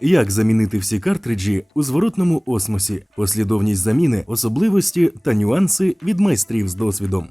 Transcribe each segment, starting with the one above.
Як замінити всі картриджі у зворотному осмосі, послідовність заміни, особливості та нюанси від майстрів з досвідом.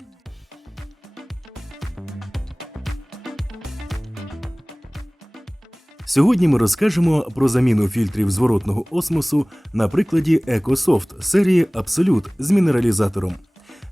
Сьогодні ми розкажемо про заміну фільтрів зворотного осмосу на прикладі EcoSoft серії Absolute з мінералізатором.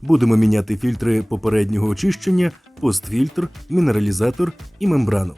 Будемо міняти фільтри попереднього очищення, постфільтр, мінералізатор і мембрану.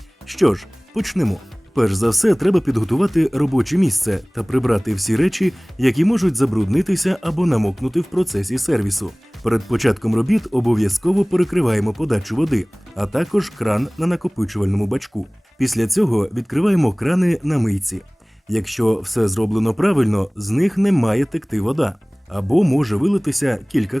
Що ж, почнемо. Перш за все, треба підготувати робоче місце та прибрати всі речі, які можуть забруднитися або намокнути в процесі сервісу. Перед початком робіт обов'язково перекриваємо подачу води, а також кран на накопичувальному бачку. Після цього відкриваємо крани на мийці. Якщо все зроблено правильно, з них не має текти вода. Або може вилитися кілька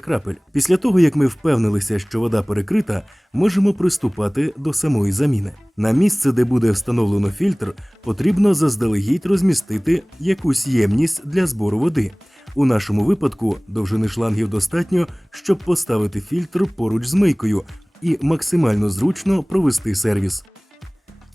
крапель. Після того, як ми впевнилися, що вода перекрита, можемо приступати до самої заміни. На місце, де буде встановлено фільтр, потрібно заздалегідь розмістити якусь ємність для збору води. У нашому випадку довжини шлангів достатньо, щоб поставити фільтр поруч з мийкою і максимально зручно провести сервіс.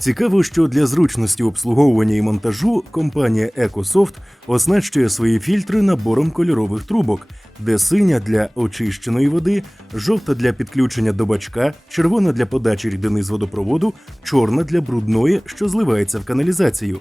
Цікаво, що для зручності обслуговування і монтажу компанія EcoSoft оснащує свої фільтри набором кольорових трубок, де синя для очищеної води, жовта для підключення до бачка, червона для подачі рідини з водопроводу, чорна для брудної, що зливається в каналізацію.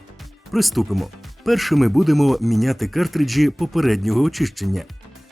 Приступимо. Першими будемо міняти картриджі попереднього очищення.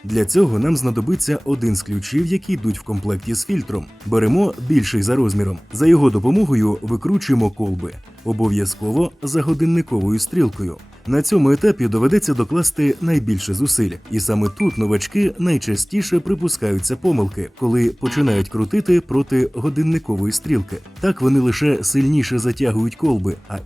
Для цього нам знадобиться один з ключів, які йдуть в комплекті з фільтром. Беремо більший за розміром. За його допомогою викручуємо колби, обов'язково за годинниковою стрілкою. На цьому етапі доведеться докласти найбільше зусиль, і саме тут новачки найчастіше припускаються помилки, коли починають крутити проти годинникової стрілки. Так вони лише сильніше затягують колби, а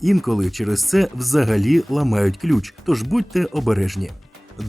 інколи через це взагалі ламають ключ. Тож будьте обережні.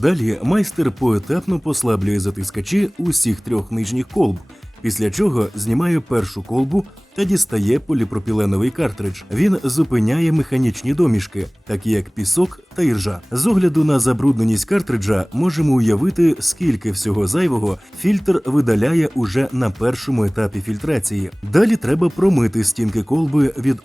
Далі майстер поетапно послаблює затискачі усіх трьох нижніх колб, після чого знімає першу колбу та дістає поліпропіленовий картридж. Він зупиняє механічні домішки, такі як пісок та іржа. З огляду на забрудненість картриджа можемо уявити, скільки всього зайвого фільтр видаляє уже на першому етапі фільтрації. Далі треба промити стінки колби від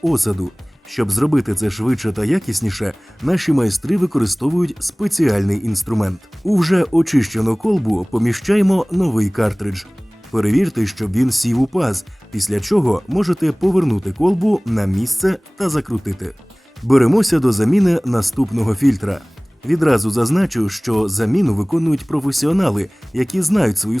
осаду. Щоб зробити це швидше та якісніше, наші майстри використовують спеціальний інструмент. У вже очищену колбу поміщаємо новий картридж. Перевірте, щоб він сів у паз, після чого можете повернути колбу на місце та закрутити. Беремося до заміни наступного фільтра. Відразу зазначу, що заміну виконують професіонали, які знають свою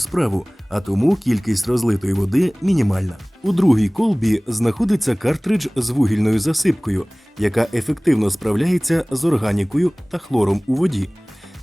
справу, а тому кількість розлитої води мінімальна. У другій колбі знаходиться картридж з вугільною засипкою, яка ефективно справляється з органікою та хлором у воді.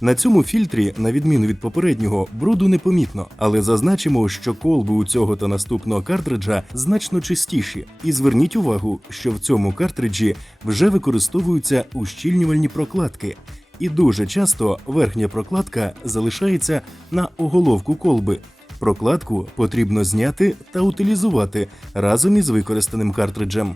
На цьому фільтрі, на відміну від попереднього, бруду непомітно, але зазначимо, що колби у цього та наступного картриджа значно чистіші. І зверніть увагу, що в цьому картриджі вже використовуються ущільнювальні прокладки, і дуже часто верхня прокладка залишається на оголовку колби. Прокладку потрібно зняти та утилізувати разом із використаним картриджем.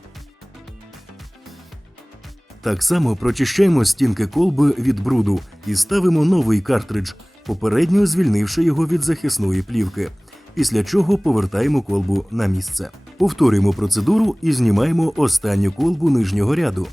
Так само прочищаємо стінки колби від бруду і ставимо новий картридж, попередньо звільнивши його від захисної плівки. Після чого повертаємо колбу на місце. Повторюємо процедуру і знімаємо останню колбу нижнього ряду.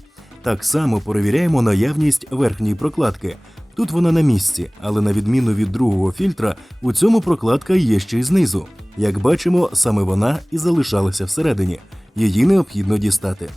Так само перевіряємо наявність верхньої прокладки. Тут вона на місці, але на відміну від другого фільтра, у цьому прокладка є ще й знизу. Як бачимо, саме вона і залишалася всередині. Її необхідно дістати.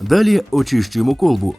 Далі очищуємо колбу.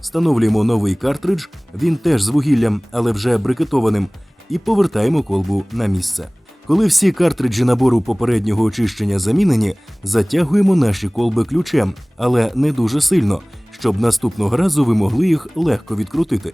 Встановлюємо новий картридж, він теж з вугіллям, але вже брикетованим, і повертаємо колбу на місце. Коли всі картриджі набору попереднього очищення замінені, затягуємо наші колби ключем, але не дуже сильно, щоб наступного разу ви могли їх легко відкрутити.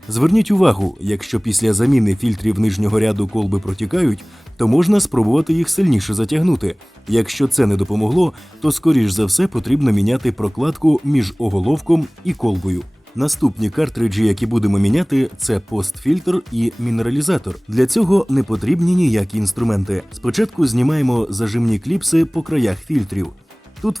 Зверніть увагу, якщо після заміни фільтрів нижнього ряду колби протікають, то можна спробувати їх сильніше затягнути. Якщо це не допомогло, то скоріш за все потрібно міняти прокладку між оголовком і колбою. Наступні картриджі, які будемо міняти, це постфільтр і мінералізатор. Для цього не потрібні ніякі інструменти. Спочатку знімаємо зажимні кліпси по краях фільтрів. Тут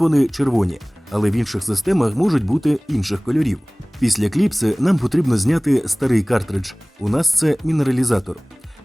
вони червоні, але в інших системах можуть бути інших кольорів. Після кліпси нам потрібно зняти старий картридж. У нас це мінералізатор.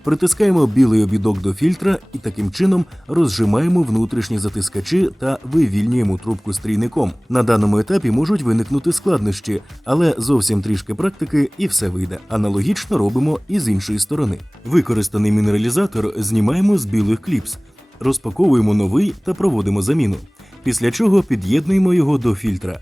Притискаємо білий обідок до фільтра і таким чином розжимаємо внутрішні затискачі та вивільнюємо трубку стрійником. На даному етапі можуть виникнути складнощі, але зовсім трішки практики і все вийде. Аналогічно робимо і з іншої сторони. Використаний мінералізатор знімаємо з білих кліпс, розпаковуємо новий та проводимо заміну. Після чого під'єднуємо його до фільтра.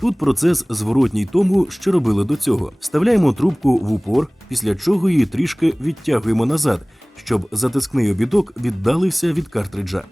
Тут процес зворотній тому, що робили до цього. Вставляємо трубку в упор, після чого її трішки відтягуємо назад, щоб затискний обідок віддалився від картриджа.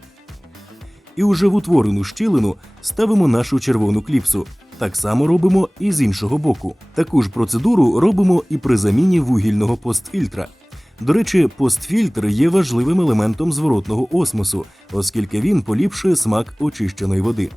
І уже в утворену щілину ставимо нашу червону кліпсу. Так само робимо і з іншого боку. Таку ж процедуру робимо і при заміні вугільного постфільтра. До речі, постфільтр є важливим елементом зворотного осмосу, оскільки він поліпшує смак очищеної води.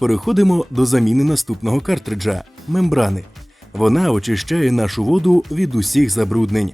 Переходимо до заміни наступного картриджа мембрани. Вона очищає нашу воду від усіх забруднень.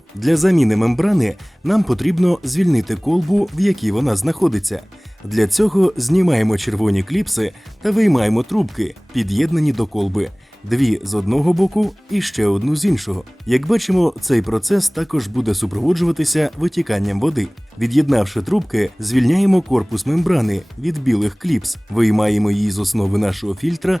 Для заміни мембрани нам потрібно звільнити колбу, в якій вона знаходиться. Для цього знімаємо червоні кліпси та виймаємо трубки, під'єднані до колби, дві з одного боку і ще одну з іншого. Як бачимо, цей процес також буде супроводжуватися витіканням води. Від'єднавши трубки, звільняємо корпус мембрани від білих кліпс, виймаємо її з основи нашого фільтра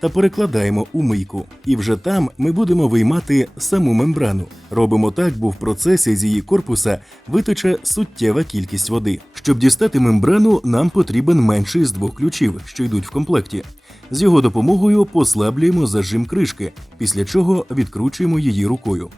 та перекладаємо у мийку. І вже там ми будемо виймати саму мембрану. Робимо так, бо в процесі з її корпуса витече суттєва кількість води. Щоб дістати мембрану, нам потрібен менший з двох ключів, що йдуть в комплекті. З його допомогою послаблюємо зажим кришки, після чого відкручуємо її рукою.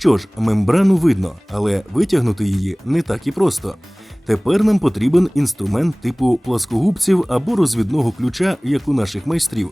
Що ж, мембрану видно, але витягнути її не так і просто. Тепер нам потрібен інструмент типу пласкогубців або розвідного ключа, як у наших майстрів.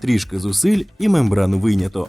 Трішки зусиль і мембрану вийнято.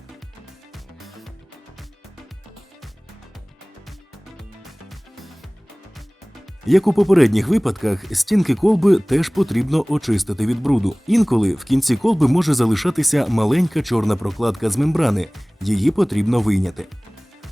Як у попередніх випадках, стінки колби теж потрібно очистити від бруду. Інколи в кінці колби може залишатися маленька чорна прокладка з мембрани, її потрібно вийняти.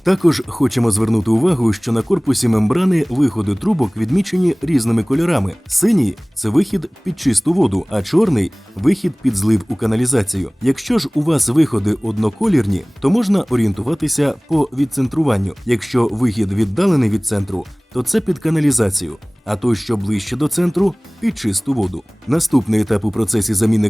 Також хочемо звернути увагу, що на корпусі мембрани виходи трубок відмічені різними кольорами. Синій це вихід під чисту воду, а чорний вихід під злив у каналізацію. Якщо ж у вас виходи одноколірні, то можна орієнтуватися по відцентруванню. Якщо вихід віддалений від центру, то це під каналізацію. А той, що ближче до центру, під чисту воду. Наступний етап у процесі заміни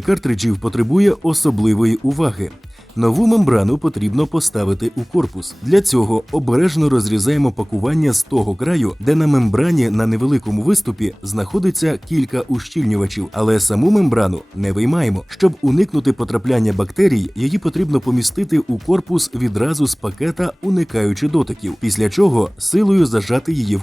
картриджів потребує особливої уваги. Нову мембрану потрібно поставити у корпус. Для цього обережно розрізаємо пакування з того краю, де на мембрані на невеликому виступі знаходиться кілька ущільнювачів, але саму мембрану не виймаємо. Щоб уникнути потрапляння бактерій, її потрібно помістити у корпус відразу з пакета, уникаючи дотиків. Після чого силою зажати її в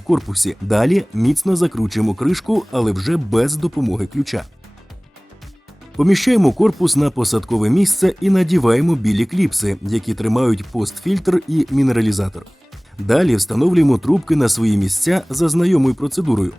корпусі. Далі міцно закручуємо кришку, але вже без допомоги ключа. Поміщаємо корпус на посадкове місце і надіваємо білі кліпси, які тримають постфільтр і мінералізатор. Далі встановлюємо трубки на свої місця за знайомою процедурою.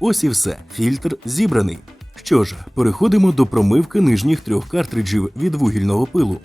Ось і все. Фільтр зібраний. Що ж, переходимо до промивки нижніх трьох картриджів від вугільного пилу.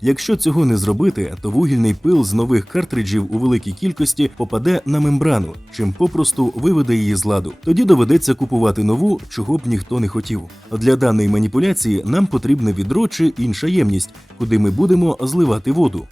Якщо цього не зробити, то вугільний пил з нових картриджів у великій кількості попаде на мембрану, чим попросту виведе її з ладу. Тоді доведеться купувати нову, чого б ніхто не хотів. Для даної маніпуляції нам потрібне відро чи інша ємність, куди ми будемо зливати воду.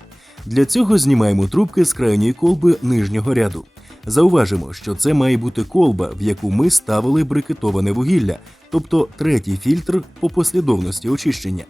Для цього знімаємо трубки з крайньої колби нижнього ряду. Зауважимо, що це має бути колба, в яку ми ставили брикетоване вугілля, тобто третій фільтр по послідовності очищення.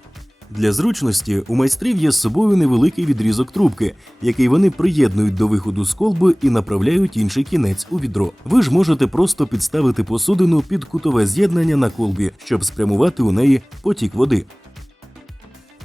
Для зручності у майстрів є з собою невеликий відрізок трубки, який вони приєднують до виходу з колби і направляють інший кінець у відро. Ви ж можете просто підставити посудину під кутове з'єднання на колбі, щоб спрямувати у неї потік води.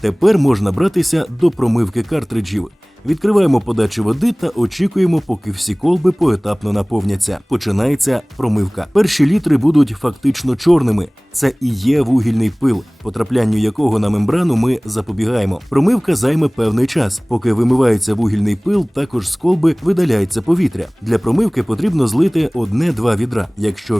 Тепер можна братися до промивки картриджів. Відкриваємо подачу води та очікуємо, поки всі колби поетапно наповняться. Починається промивка. Перші літри будуть фактично чорними. Це і є вугільний пил, потраплянню якого на мембрану ми запобігаємо. Промивка займе певний час. Поки вимивається вугільний пил, також з колби видаляється повітря. Для промивки потрібно злити одне-два відра. Якщо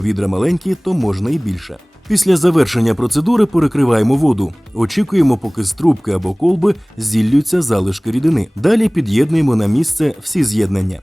відра маленькі, то можна і більше. Після завершення процедури перекриваємо воду. Очікуємо, поки з трубки або колби зіллються залишки рідини. Далі під'єднуємо на місце всі з'єднання.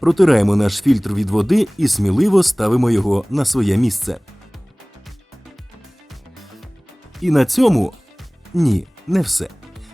Протираємо наш фільтр від води і сміливо ставимо його на своє місце. І на цьому ні, не все.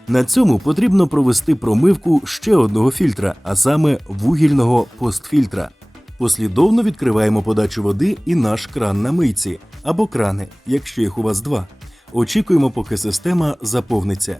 На цьому потрібно провести промивку ще одного фільтра, а саме вугільного постфільтра. Послідовно відкриваємо подачу води і наш кран на мийці або крани, якщо їх у вас два. Очікуємо, поки система заповниться.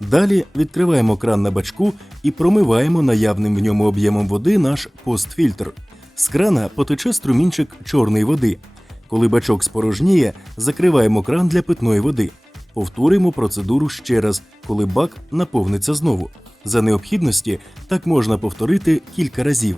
Далі відкриваємо кран на бачку і промиваємо наявним в ньому об'ємом води наш постфільтр. З крана потече струмінчик чорної води. Коли бачок спорожніє, закриваємо кран для питної води. Повторюємо процедуру ще раз, коли бак наповниться знову. За необхідності так можна повторити кілька разів.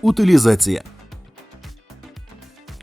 Утилізація.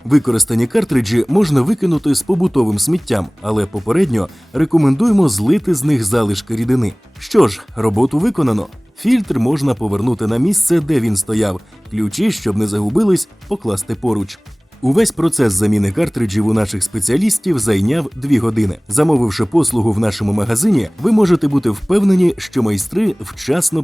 Використані картриджі можна викинути з побутовим сміттям, але попередньо рекомендуємо злити з них залишки рідини. Що ж, роботу виконано. Фільтр можна повернути на місце, де він стояв. Ключі, щоб не загубились, покласти поруч. Увесь процес заміни картриджів у наших спеціалістів зайняв 2 години. Замовивши послугу в нашому магазині, ви можете бути впевнені, що майстри вчасно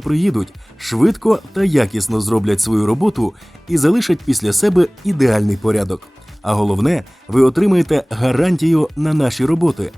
приїдуть, швидко та якісно зроблять свою роботу і залишать після себе ідеальний порядок. А головне, ви отримаєте гарантію на наші роботи.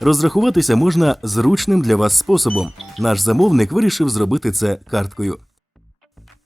Розрахуватися можна зручним для вас способом. Наш замовник вирішив зробити це карткою.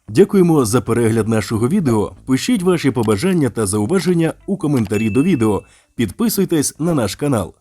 Дякуємо за перегляд нашого відео. Пишіть ваші побажання та зауваження у коментарі до відео. Підписуйтесь на наш канал.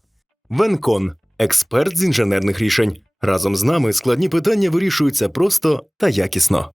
Венкон експерт з інженерних рішень. Разом з нами складні питання вирішуються просто та якісно.